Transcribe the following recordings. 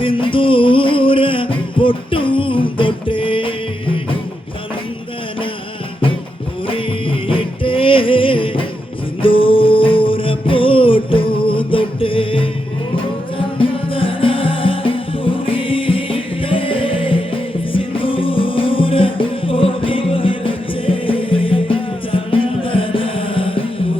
സിന്ദൂര പൊട്ടും തൊട്ടേ. നന്ദന ഉറിയിട്ടേ.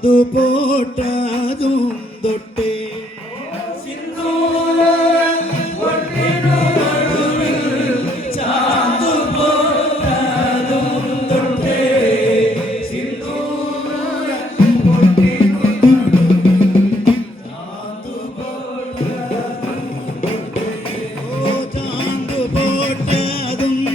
ചാന്തു പോട്ടതും തൊട്ടേ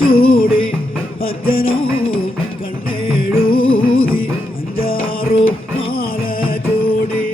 ചൂടി അഞ്ജനം കണ്ണേഴൂതി അഞ്ചാറു മാല ചൂടി.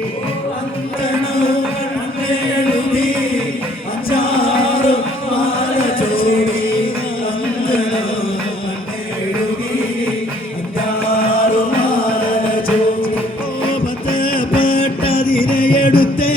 പത്തപ്പെട്ടതിനെ എടുത്തേ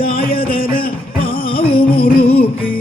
ജായതന പാവു മുറുക്കി.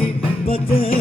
പത്തപ്പെട്ടതിനെ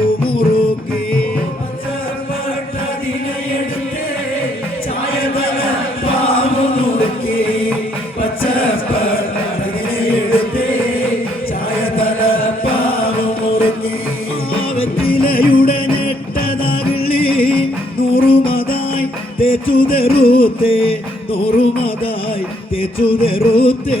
നൂറുമതായി തേച്ചുതെറുത്തേ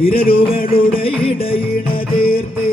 വിരലുകളുടെ ഇടയിണ ചേർത്തേ.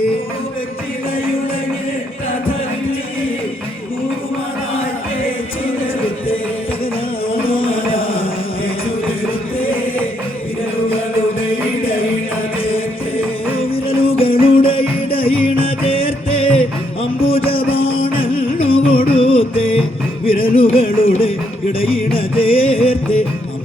വിരലുകളുടെ ഇടയിണ ചേർത്തേ.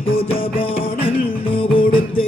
അംബുജബാണല്ലു കൊടുത്തേ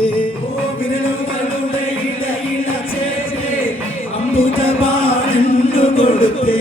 അംബുജബാണല്ലു കൊടുത്തേ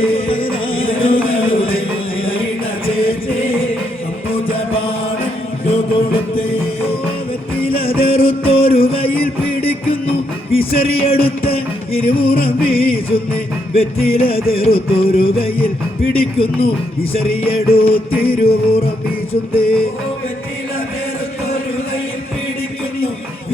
വെറ്റിലതെറുത്തൊരു കയ്യിൽ പിടിക്കുന്നു. വിസറിയെടുത്ത് ഇരുപുറം വീശുന്നേ വെറ്റിലതെറുത്തൊരു കയ്യിൽ പിടിക്കുന്നു. വിസറിയെടുത്തിരുപുറം വീശുന്നേ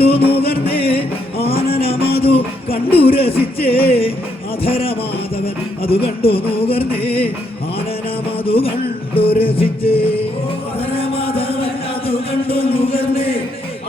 കണ്ടു നുകർന്നേ ആനനമതു കണ്ടു രസിച്ചേ അധരമാധവൻ അത് കണ്ടു നുകർന്നേ ആനനമതു കണ്ടു രസിച്ചേ. അധരമാധവൻ അത് കണ്ടു നുകർന്നേ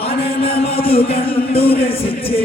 ആനനമതു കണ്ടു രസിച്ചേ.